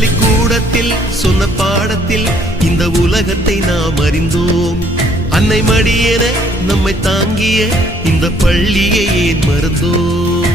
பள்ளிக்கூடத்தில் சொன்ன பாடத்தில் இந்த உலகத்தை நாம் அறிந்தோம். அன்னை மடியென நம்மை தாங்கிய இந்த பள்ளியை ஏன் மறந்தோம்?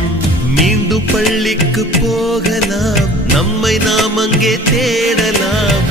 மீண்டும் பள்ளிக்கு போகலாம் நம்மை நாம் அங்கே தேடலாம்.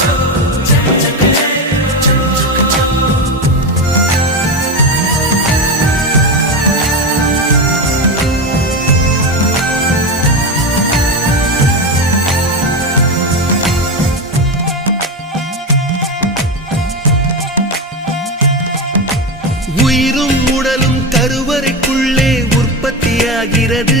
உற்பத்தியாகிறது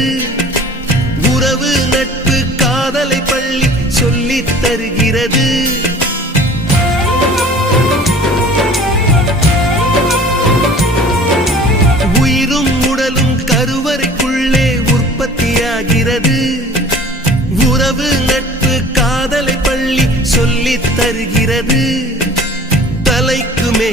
உறவு நட்பு காதலை பள்ளி சொல்லித் தருகிறது.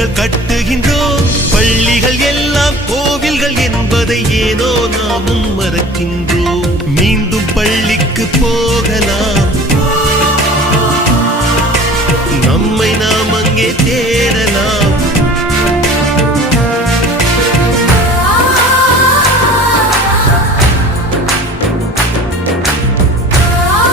கோவில்கள் கட்டுகின்றோம். பள்ளிகள் எல்லாம் கோவில்கள் என்பதை ஏனோ நாமும் மறக்கின்றோம். மீண்டும் பள்ளிக்கு போகலாம். நம்மை நாம் அங்கே தேடலாம்.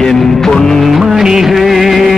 என் பொன்மணிகள்.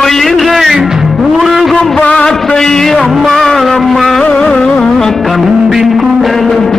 உயிர்கள் உருகும் வார்த்தை அம்மா அம்மா. கன்றின் குரலும்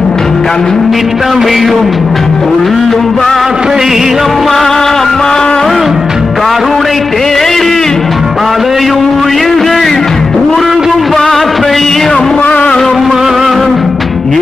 கன்னி தமிழும் சொல்லும் வார்த்தை அம்மா அம்மா. கருணை தேடி அதையும் உயிர்கள் உருகும் வார்த்தை அம்மா அம்மா.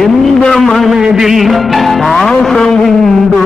எந்த மனதில் பாசம் உண்டோ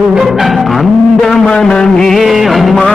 அந்த மனமே அம்மா.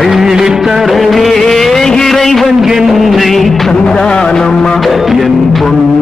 அள்ளித் தரவே இறைவன் என்னை தந்தானம்மா. என் பொன்மணிகள்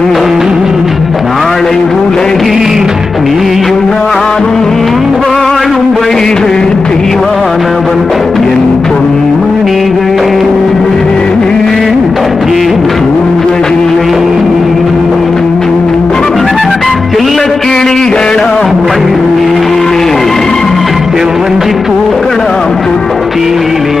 செவ்வஞ்சி பூக்கலாம் புத்தியிலே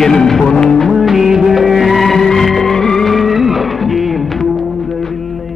என் பொன்மணிகள். ஏன் தூங்கவில்லை?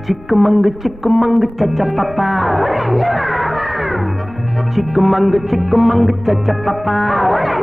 சிக்குமங்கு சிக்குமங்கு சச்ச பாப்பா. சிக்குமங்கு சிக்குமங்கு சச்ச பாப்பா. Chickamanga,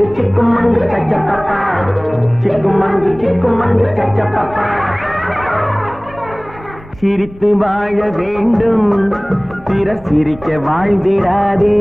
மங்கு சிக்கு மங்கு சச்ச பாப்பா சிக்கு மங்கு சிக்கு மங்கு சச்ச பாப்பா சிரித்து வாழ வேண்டும். பிற சிரிக்க வாழ்ந்திடாதே.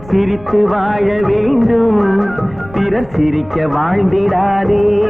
சிரித்து வாழ வேண்டும். பிற சிரிக்க வாழ்ந்திடாதே.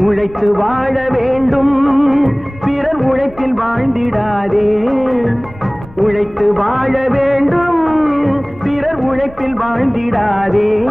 உழைத்து வாழ வேண்டும். பிறர் உழைப்பில் வாழ்ந்திடாதே. உழைத்து வாழ வேண்டும். உழைப்பில் வாழ்ந்திடாதே.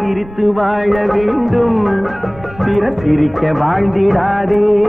சிரித்து வாழ வேண்டும். பிற சிரிக்க வாழ்ந்திடாதே.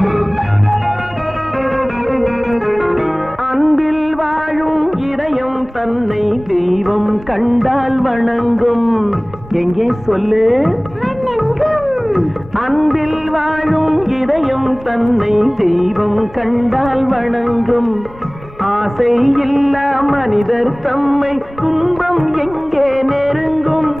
தம்மை துன்பம் எங்கே நெருங்கும்?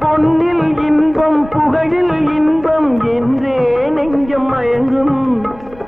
பொன்னில் இன்பம் புகழில் இன்பம் என்றே நெஞ்சம் மயங்கும்.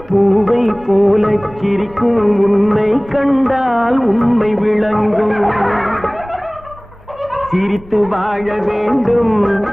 பூவை போல சிரிக்கும் உன்னை கண்டால் உண்மை விளங்கும். சிரித்து வாழ வேண்டும்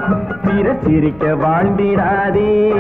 பிற சிரிக்க வாழ்ந்திடாதே.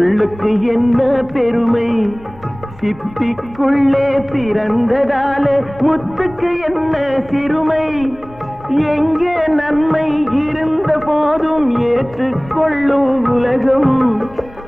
மலர்ந்ததாலே என்ன பெருமை? சிப்பிக்குள்ளே பிறந்ததாலே முத்துக்கு என்ன சிறுமை? எங்கே நன்மை இருந்த போதும் ஏற்றுக்கொள்ளும் உலகம்?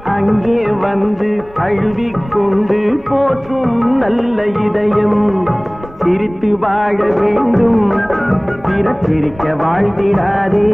அங்கே வந்து அழுவிக்கொண்டு போற்றும் நல்ல இதயம். சிரித்து வாழ வேண்டும் பிற சிரிக்க வாழ்ந்திடாதே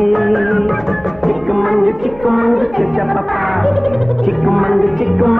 சிக்குமங்கு சிக்குமங்கு மஞ்சு சிச்சப்பா chico mande, chico mande.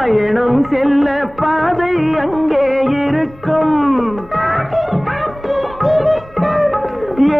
பயணம் செல்ல பாதை அங்கே இருக்கும்.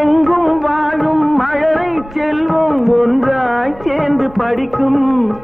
எங்கும் வாழும் மழலை செல்வம் ஒன்றாய் சேர்ந்து படிக்கும்.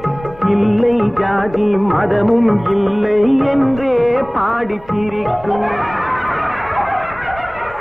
இல்லை ஜாதி மதமும் இல்லை என்றே பாடி சிரிக்கும்.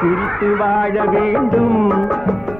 சிரித்து வாழ வேண்டும்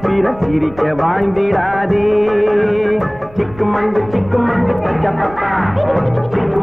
பிற சிரிக்க வாழ்ந்திடாதே. சிக்கு மண்டு சிக்கு மண்டு சிக்குமண்டு சிக்குமண்டு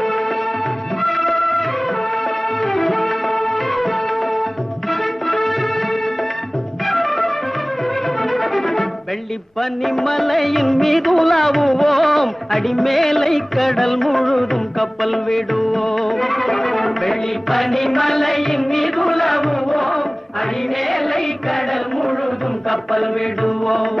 கப்பல் விடுவோம்.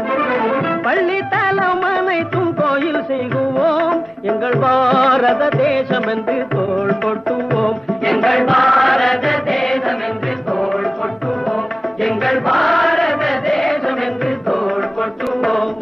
பள்ளி தலம் அனைத்தும் கோயில் செய்குவோம். எங்கள் பாரத தேசம் என்று தோல் கொட்டுவோம். எங்கள் பாரத தேசம் என்று தோல் கொட்டுவோம். எங்கள் பாரத தேசம் என்று தோல் கொட்டுவோம்.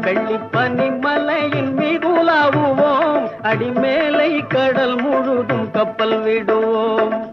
வெள்ளிப்பனி பனிமலையின் மீது உலாவுவோம். அடிமேலை கடல் முழுதும் கப்பல் விடுவோம்.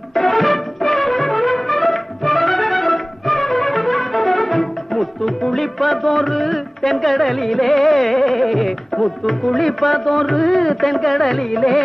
குளிப்பதொரு தென்கடலிலே. முத்து குளிப்பதொரு தென்கடலிலே.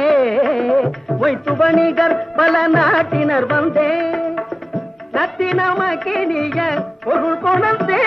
வைத்து வணிகர் பல நாட்டினர் வந்தே. நத்தினமக்கினிய பொருள் கொணர்ந்தே.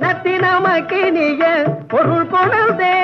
நத்தினமக்கினிய பொருள் கொணர்ந்தே.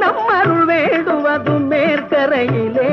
நம்மருள் வேண்டுவது மேற்கரையிலே.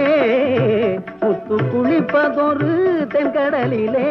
முத்து குளிப்பதொரு தென்கடலிலே.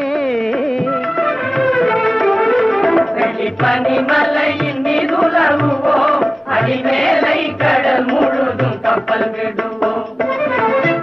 பனிமலையின் மீது உலவுவோம் அடிமேலை கடல் முழுதும் கப்பல் விடுவோம்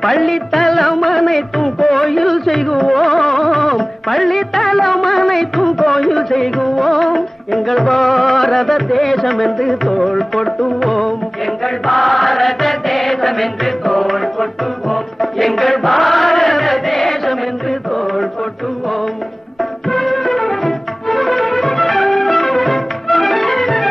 பள்ளி பள்ளித்தலம் அனைத்தும் கோயில் செய்குவோம். பள்ளி பள்ளித்தலம் அனைத்தும் கோயில் செய்குவோம். எங்கள் பாரத தேசம் என்று தோல் கொட்டுவோம். எங்கள் பாரத தேசம் என்று தோல்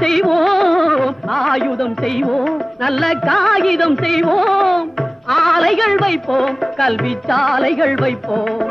செய்வோம். ஆயுதம் செய்வோம். நல்ல காகிதம் செய்வோம். ஆலைகள் வைப்போம். கல்வி சாலைகள் வைப்போம்.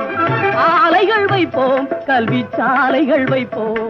ஆலைகள் வைப்போம். கல்வி சாலைகள் வைப்போம்.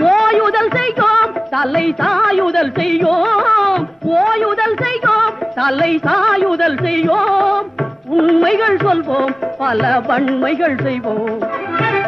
ஓயுதல் செய்வோம் தலை சாயுதல் செய்யோம். ஓயுதல் செய்வோம் தலை சாயுதல் செய்வோம் உண்மைகள் சொல்வோம். பல வன்மைகள் செய்வோம்.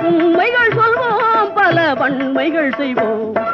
உண்மைகள் சொல்வோம். பல வன்மைகள் செய்வோம்.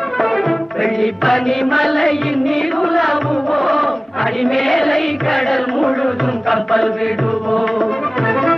வெளி பனிமலையின் நீர் உலாவுவோம் அடிமேலை கடல் முழுதும் கப்பல் விடுவோம்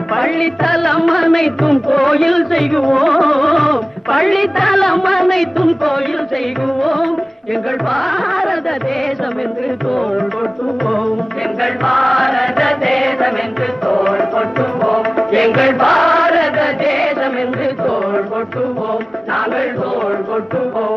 பள்ளித்தலம் அனைத்தும் கோயில் செய்குவோம் பள்ளித்தலம் அனைத்தும் கோயில் செய்குவோம் எங்கள் பாரத தேசம் என்று தோல் கொட்டுவோம். எங்கள் பாரத தேசம் என்று தோல் கொட்டுவோம். எங்கள் பாரத தேசம் என்று தோல் கொட்டுவோம். நாங்கள் தோல் கொட்டுவோம்.